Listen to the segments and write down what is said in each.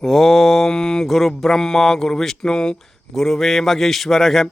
ஓம் குரு பிரம்மா குரு விஷ்ணு குருவே மகேஸ்வரக.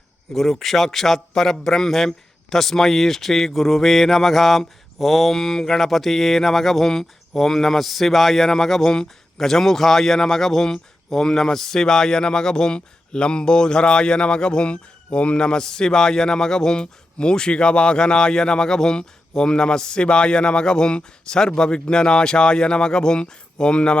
குரு சாட்சாத் பரபிரம்ம. தஸ்மை ஸ்ரீ குருவே நமகாம் ஓம் கணபதியே நமகபும் ஓம் நம சிவாய நமகபும் கஜமுகாய நமகபும் ஓம் நம சிவாய நமகபும் லம்போதராய நமகபும் ஓம் நம சிவாய நமகபும் மூஷிகவாகனாய நமகபும் ஓம் நம சிவாய நமகபும் சர்வவிக்னநாசாய நமகபும் ஓம் நம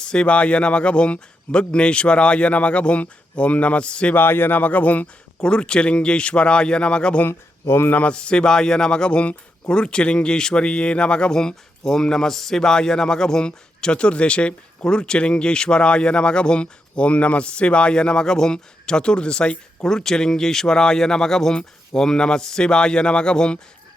சிவாய நமகபும் விக்னேஸ்வராய நமகபும் ஓம் நம சிவாய நமகபும் குளிர்ச்சிலிங்கேஸ்வராய நமகபும் ஓம் நம சிவாய நமகபும் குளிர்ச்சிலிங்கேஸ்வரியே நமகபும் ஓம் நம சிவாய நமகபும் சதுர்தசே குளிர்ச்சிலிங்கேஸ்வராய நமகபும் ஓம் நம சிவாய நமகபும் சதுர்திசை குளிர்ச்சிலிங்கேஸ்வராய நமகபும் ஓம் நம சிவாய நமகபும்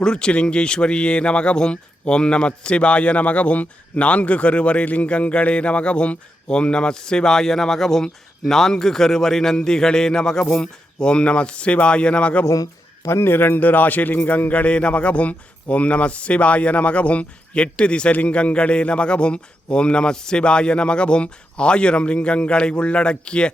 குளிர்ச்சிலிங்கேஸ்வரியே நமகபும். ஓம் நமத் சிவாய நமகபும். நான்கு கருவறை லிங்கங்களே நமகபும். ஓம் நமத் சிவாய நமகபும். நான்கு கருவறை நந்திகளே நமகபும். ஓம் நமத் சிவாய நமகபும். பன்னிரண்டு ராசிலிங்கங்களே நமகபும். ஓம் நம சிவாய நமகபும். எட்டு திசலிங்கங்களே நமகபும். ஓம் நம சிவாய நமகபும். ஆயிரம் லிங்கங்களை உள்ளடக்கிய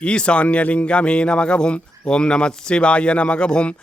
ஈசான்யலிங்கமே நமகபும். ஓம் நம சிவாய நமகபும்.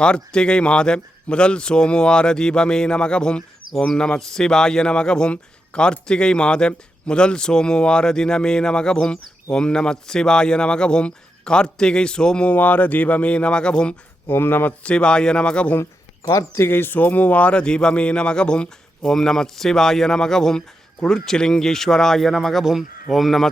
கார்த்திகை மாத முதல் சோமவார தீபமே நமகபும். ஓம் நம சிவாய நமகபும். கார்த்திகை மாத முதல் சோமவார தினமே நமகபும். ஓம் நம சிவாய நமகபும். கார்த்திகை சோமவார தீபமே நமகபும். ஓம் நம சிவாய நமகபும். கார்த்திகை சோமவார தீபமே நமகபும். ஓம் நம சிவாய நமகபும். குளிர்ச்சிலிங்கேஸ்வராய நமகபும். ஓம் நம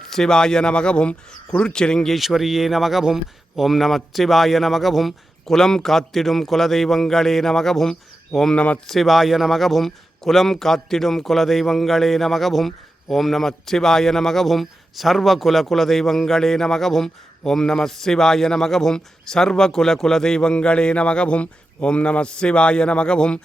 சிவாய நமகபும். குளிர்ச்சிலிங்கேஸ்வரியே நமகபும். ஓம் நம சிவாய நமகபும். குலம் காத்திடும் குலதெய்வங்களே நமகபும். ஓம் நமத் சிவாய நமகபும். குலம் காத்திடும் குலதெய்வங்களே நமகபும். ஓம் நமத் சிவாய நமகபும். சர்வகுல குலதெய்வங்களே நமகபும். ஓம் நம சிவாய நமகபும். சர்வகுல குலதெய்வங்களே நமகபும். ஓம் நம சிவாய நமகபும்.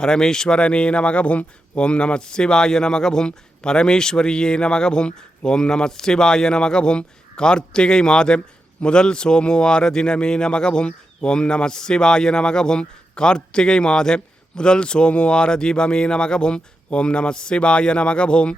பரமேஸ்வரனே நமகபும். ஓம் நம சிவாய நமகபும். பரமேஸ்வரியே நமகபும். ஓம் நம சிவாய நமகபும். கார்த்திகை மாதம் முதல் சோமவார தினமே நமகபும். ஓம் நம சிவாய நமகவும் கார்த்திகை மாத முதல் சோமவார தீபமே நமகவும் ஓம் நம சிவாய நமகவும்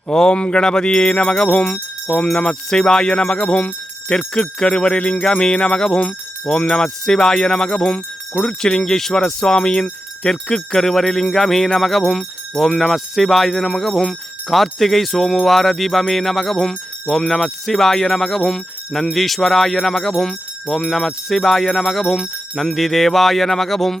ஓம் கணபதியே நமகவும் ஓம் நம சிவாய நமகவும் தெற்கு கருவரலிங்கமே நமகவும் ஓம் நம சிவாய நமகவும் குளிர்ச்சிலிங்கேஸ்வர சுவாமியின் தெற்கு கருவரலிங்கமே நமகவும் ஓம் நம சிவாய நமகவும் கார்த்திகை சோமுவார தீபமே நமகவும் ஓம் நம சிவாய நமகவும் நந்தீஸ்வராய நமகவும் ஓம் நம சிவாய நமகபும். நந்தி தேவாய நமகபும்.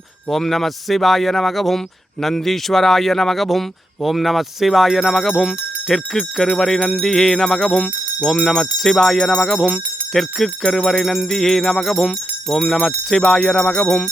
ஓம் நம சிவாய நமகபும். நந்தீஸ்வராய நமகபும். ஓம் நம சிவாய நமகபும். தெற்கு கருவறை நந்தியே நமகபும். ஓம் நம சிவாய நமகபும். தெற்கு கருவறை நந்தியே நமகபும். ஓம் நம சிவாய நமகபும்.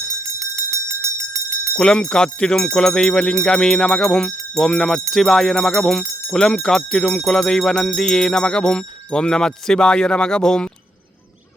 குலம் காத்திடும் குலதெய்வலிங்கமே நமகவும் ஓம் நம சிவாய நமகவும் குலம் காத்திடும் குலதெய்வ நந்தியே நமகவும் ஓம் நம சிவாய நமகவும்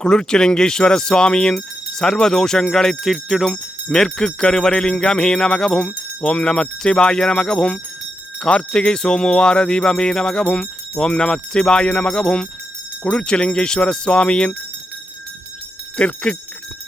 குளிர்ச்சிலிங்கேஸ்வர சுவாமியின் சர்வதோஷங்களை தீர்த்திடும் மேற்கு கருவறைலிங்கமே நமகவும் ஓம் நம சிவாய நமகவும் கார்த்திகை சோமவார தீபமே நமகவும் ஓம் நம சிவாய நமகவும் குளிர்ச்சிலிங்கேஸ்வர சுவாமியின் தெற்கு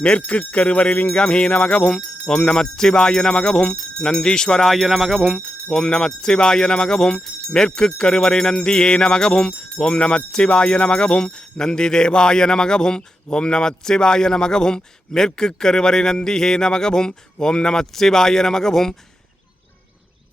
மேற்கு கருவறைலிங்கமே நமகவும் ஓம் நம சிவாய நமகவும் நந்தீஸ்வராய நமகவும் ஓம் நம சிவாய நமகவும் மேற்கு கருவறை நந்தியே நமகபும் ஓம் நமச்சிவாய நமகபும் நந்தி தேவாய நமகபும் ஓம் நமச்சிவாய நமகபும் மேற்கு கருவறை நந்தியே நமகபும் ஓம் நமச்சிவாய நமகபும்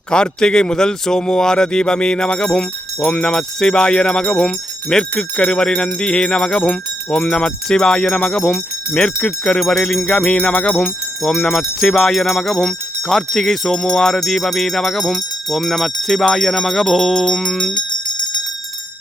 கார்த்திகை முதல் சோமவார தீபமே நமகபும் ஓம் நமச்சிவாய நமகபும் மேற்கு கருவறை நந்தியே நமகபும் ஓம் நமச்சிவாய நமகபும் மேற்கு கருவறை லிங்கமே நமகபும் ஓம் நமச்சிவாய நமகபும் கார்த்திகை சோமவார தீபமே நமகவும் ஓம் நமசிவாய நமகபோம்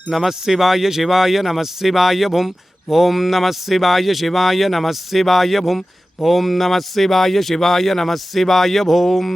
நமசிவாய சிவாய சிவாய பும் ஓம் நமசிவாய சிவாய சிவாய பும் ஓம் நமசிவாய சிவாய சிவாய பூம்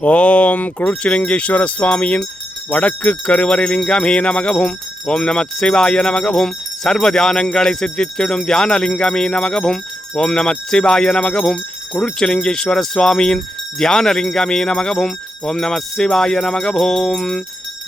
ஓம் குளிர்ச்சிலிங்கேஸ்வர சுவாமியின் வடக்கு கருவறைலிங்கமே நமகவும் ஓம் நமசிவாய நமகவும் சர்வ தியானங்களை சித்தித்திடும் தியானலிங்கமே நமகவும் ஓம் நமசிவாய நமகவும் குருச்சிலிங்கேஸ்வர சுவாமியின் தியானலிங்கமே நமகவும் ஓம் நம சிவாய நமகவும்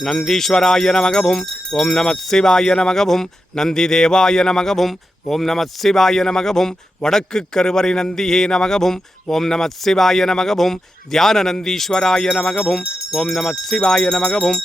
நந்தீஸ்வராய நமகவும் ஓம் நம சிவாய நமகவும் நந்தி தேவாய நமகவும் ஓம் நம சிவாய நமகவும் வடக்கு கருவறை நந்தியே நமகவும் ஓம் நம சிவாய நமகவும் தியான நந்தீஸ்வராய நமகவும் ஓம் நம சிவாய நமகவும்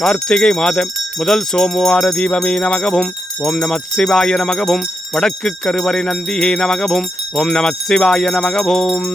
கார்த்திகை மாதம். முதல் சோமவார தீபமே நமகவும் ஓம் நமத் சிவாய நமகவும் வடக்கு கருவறை நந்தியே நமகவும் ஓம் நமத் சிவாய நமகவும்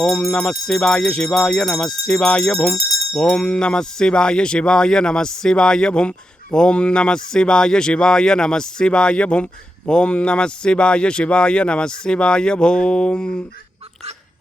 ஓம் நம சிவாய சிவாய நம சிவாய பும் ஓம் நம சிவாய சிவாய நம சிவாய பும் ஓம் நம சிவாய சிவாய நம சிவாய பும் ஓம் நம சிவாய சிவாய நம சிவாய பூம்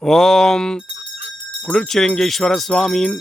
ஓம் குளிர்ச்சிலிங்கேஸ்வர சுவாமியின்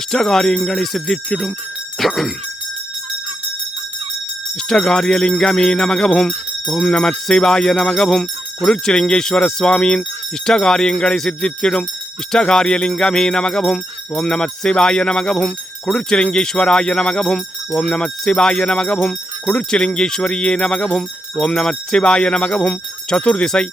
இஷ்டகாரியங்களை சித்தித்திடும் இஷ்டகாரியலிங்கமே நமகபும். ஓம் நமத் சிவாய நமகபும். குருச்சிலிங்கேஸ்வர சுவாமியின் இஷ்டகாரியங்களை சித்தித்திடும் இஷ்டகாரியலிங்கமே நமகபும். ஓம் நமத் சிவாய நமகபும். குடுச்சிலிங்கேஸ்வராய நமகபும். ஓம் நமத் சிவாய நமகபும். குடுச்சிலிங்கேஸ்வரியே நமகபும். ஓம் நமத் சிவாய நமகபும். சதுர்திசை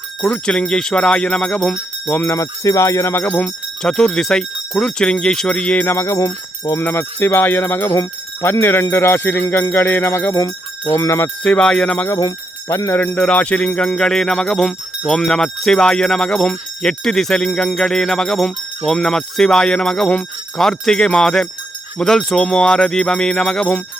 குடுச்சிலிங்கேஸ்வராய நமகபும். ஓம் நமத் சிவாய நமகபும். சதுர்திசை குடுச்சிலிங்கேஸ்வரியே நமகபும். ஓம் நமத் சிவாய நமகபும். பன்னிரண்டு ராசிலிங்கங்களே நமகவும். ஓம் நமத் சிவாய நமகவும். பன்னிரண்டு ராசிலிங்கங்களே நமகவும். ஓம் நமத் சிவாய நமகவும். எட்டு திசலிங்கங்களே நமகவும். ஓம் நமத் சிவாய நமகவும். கார்த்திகை மாத முதல் சோமவார தீபமே நமகவும்.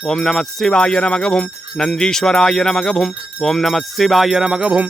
ஓம் நம சிவாய நமகவும். நந்தீஸ்வராய நமகவும். ஓம் நம சிவாய நமகவும்.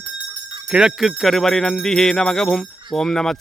கிழக்கு கருவறை நந்தியே நமகவும். ஓம் நம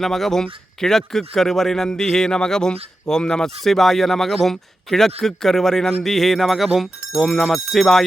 நமகபும். கிழக்கு கருவறை நந்திஹே நமகபும். ஓம் நம நமகபும். கிழக்கு கருவறை நந்திஹே நமகபும். ஓம் நம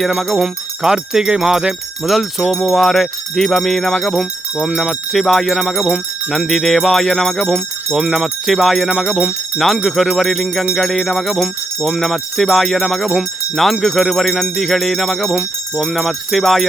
நமகபும். கார்த்திகை மாத முதல் சோமவார தீபமே நமகபும். ஓம் நம நமகபும். நமகவும் நந்தி தேவாய நமகவும் ஓம் நம நமகபும். நான்கு கருவறி லிங்கங்களே நமகபும். ஓம் நம நமகபும். நான்கு கருவறி நந்திகளே நமகபும். ஓம் நம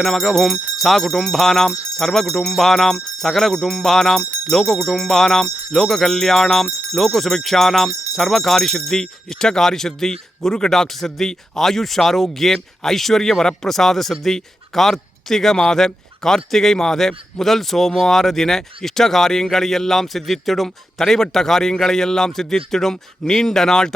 நமகபும். நமகவும் சா குடும்பானாம் சர்வ குடும்பானாம் சகல குடும்பானாம் லோக குடும்பானாம் லோக கல்யாணாம் லோக சுபிக்ஷானாம் சர்வகாரி சித்தி இஷ்டகாரி சித்தி குரு கடாட்ச சித்தி ஆயுஷ் ஆரோக்கியம் ஐஸ்வர்ய வரப்பிரசாத சித்தி கார்த்திக மாத கார்த்திகை மாத முதல் சோமவார தின இஷ்ட காரியங்களை எல்லாம் சித்தித்திடும் தடைப்பட்ட காரியங்களை எல்லாம் சித்தித்திடும் நீண்ட நாள்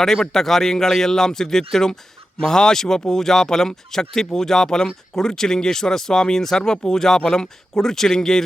தடைப்பட்ட காரியங்களை எல்லாம் சித்தித்திடும் மகாசிவ பூஜா பலம் சக்தி பூஜா பலம் குளிர்ச்சிலிங்கேஸ்வர சுவாமியின் சர்வ பூஜா பலம் குளிர்ச்சிலிங்கே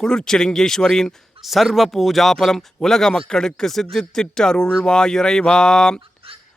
குளிர்ச்சிலிங்கேஸ்வரியின் சர்வ பூஜா பலம் உலக மக்களுக்கு சித்தித்திட்டு அருள்வாயிறைவா.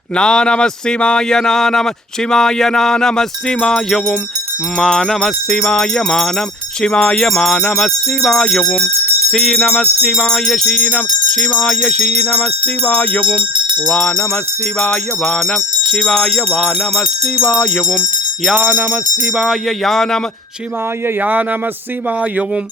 நானம சிவாய நானம சிவாய நானம சிவாயவும் மானமசிவாய மானம் சிவாய மானமசிவாயவும் சிவாயவும் ஸ்ரீநம சிவாய ஸ்ரீனம் சிவாய ஸ்ரீநம சிவாயவும் வானம் சிவாய வானமசிவாயவும் யானமசிவாய யானம சிவாய யானமசிவாயவும்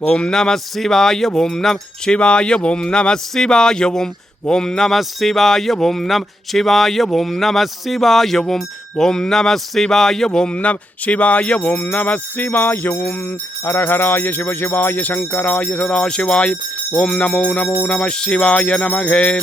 ஓம் நம சிவாய ஓம் நம் சிவாய ஓம் நம சிவாயவும் ஓம் நம சிவாய ஓம் நம் சிவாய ஓம் நம சிவாய ஓம் ஓம் நம சிவாய ஓம் நம் சிவாய ஓம் நம சிவாய ஓம். அரஹராய சிவசிவாய சங்கராய சதாசிவாய் ஓம் நமோ நமோ நம சிவாய நமகே.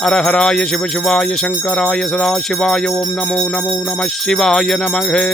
அரஹராய சிவசிவாய சங்கராய சதாசிவாய ஓம் நமோ நமோ நம சிவாய நமகே.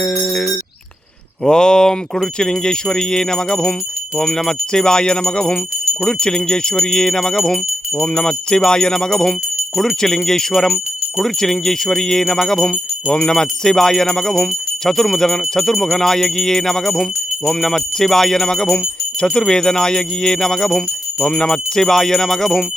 ஓம் குளிர்ச்சிலிங்கேஸ்வரியே நமகவும் ஓம் நம சிவாய நமகவும் குளிர்ச்சிலிங்கேஸ்வரியே நமகவும் ஓம் நம சிவாய நமகவும் குளிர்ச்சிலிங்கேஸ்வரம் குளிர்ச்சிலிங்கேஸ்வரியே நமகவும் ஓம் நம சிவாய நமகவும் சதுர்முக சதுர்முகநாயகியே நமகவும் ஓம் நம சிவாய நமகவும் சதுர்வேதநாயகியே நமகவும் ஓம் நம சிவாய நமகவும்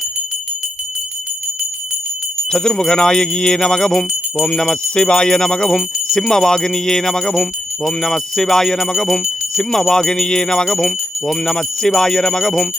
சதுர்முகநாயகியே நமகவும் ஓம் நம சிவாய நமகவும் சிம்மவாகினியே நமகவும் ஓம் நம சிவாய நமகவும் சிம்மவாகினியே நமகவும் ஓம் நம சிவாய நமகவும்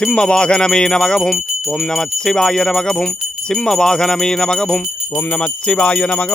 சிம்மவாகனமே நமகபும். ஓம் நமத் சிவாய நமகவும் சிம்மவாகனமே நமகபும். ஓம் நமத் சிவாய நமக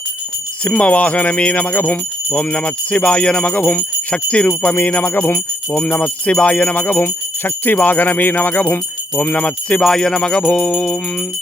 சிம்மவாகனமே நமகபும். ஓம் நமத் சிவாய நமகபும். சக்தி ரூபமே நமகபும். ஓம் நமத் சிவாய நமகபும். சக்தி வாகனமே நமகபும். ஓம் நமத் சிவாய நமகபோம்.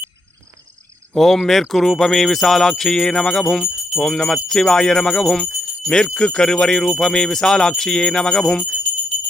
ஓம் மேற்கு ரூபமே விசாலாட்சியே நமகபும். ஓம் நமத் சிவாய நமகபும். மேற்கு கருவறை ரூபமே விசாலாட்சியே நமகபும்.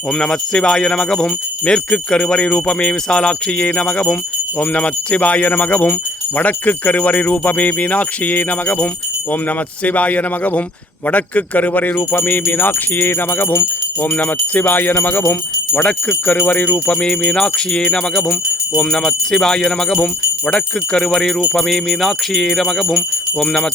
ஓம் நம சிவாய நமகவும் மேற்கு கருவறை ரூபமே விசாலாட்சியே நமகவும் ஓம் நம சிவாய நமகவும் வடக்கு கருவறை ரூபமே மீனாட்சியே நமகவும் ஓம் நம சிவாய நமகவும் வடக்கு கருவறை ரூபமே மீனாட்சியே நமகவும் ஓம் நம சிவாய நமகவும் வடக்கு கருவறை ரூபமே மீனாட்சியே நமகவும் ஓம் நம சிவாய நமகவும் வடக்கு கருவறை ரூபமே மீனாட்சியே நமகவும் ஓம் நம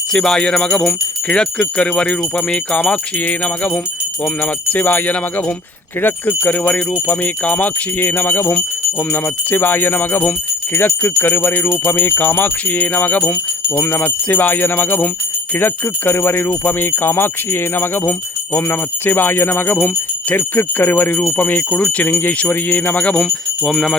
சிவாய நமகவும் கிழக்கு கருவறை ரூபமே காமாட்சியே நமகவும் ஓம் நம சிவாய நமகவும் கிழக்கு கருவறை ரூபமே காமாட்சியே நமகபும். ஓம் நம சிவாய நமகவும் கிழக்கு கருவறை ரூபமே காமாட்சியே நமகபும். ஓம் நம சிவாய நமகவும் கிழக்கு கருவறை ரூபமே காமாட்சியே நமகபும். ஓம் நம சிவாய நமகவும் தெற்கு கருவறை ரூபமே குளிர்ச்சிலிங்கேஸ்வரியே நமகபும். ஓம் நம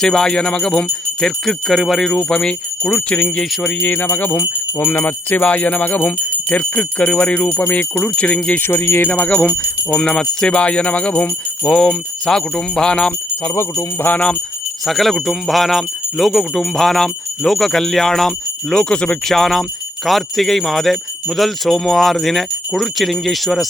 சிவாய நமகவும் தெற்கு கருவறை ரூபமே குளிர்ச்சிலிங்கேஸ்வரியே நமகபும். ஓம் நம சிவாய நமகவும் தெற்கு கருவறை ரூபமே குளிர்ச்சிலிங்கேஸ்வரியே நமகவும். ஓம் நம சிவாய நமகவும். ஓம் சா குடும்பானாம் சர்வ குடும்பானாம் சகல குடும்பானாம் லோக குடும்பானாம் லோக கல்யாணாம் லோக சுபிக்ஷானாம் கார்த்திகை மாத முதல் சோமவார தின குளிர்ச்சிலிங்கேஸ்வர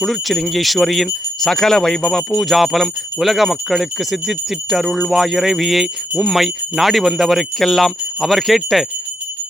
குளிர்ச்சிலிங்கேஸ்வரியின் சகல வைபவ பூஜாபலம் உலக மக்களுக்கு சித்தித்திட்டருள்வாயிறவியே. உம்மை நாடி வந்தவருக்கெல்லாம் அவர் கேட்ட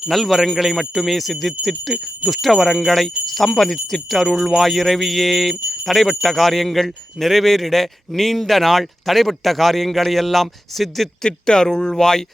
நல்வரங்களை மட்டுமே சித்தித்திட்டு துஷ்டவரங்களை ஸ்தம்பனித்திட்டருள்வாய் இறைவியே தடைப்பட்ட காரியங்கள் நிறைவேறிட நீண்ட நாள் தடைப்பட்ட காரியங்களை எல்லாம் சித்தித்திட்டு அருள்வாய்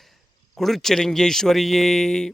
குளிர்ச்சிலிங்கேஸ்வரியே.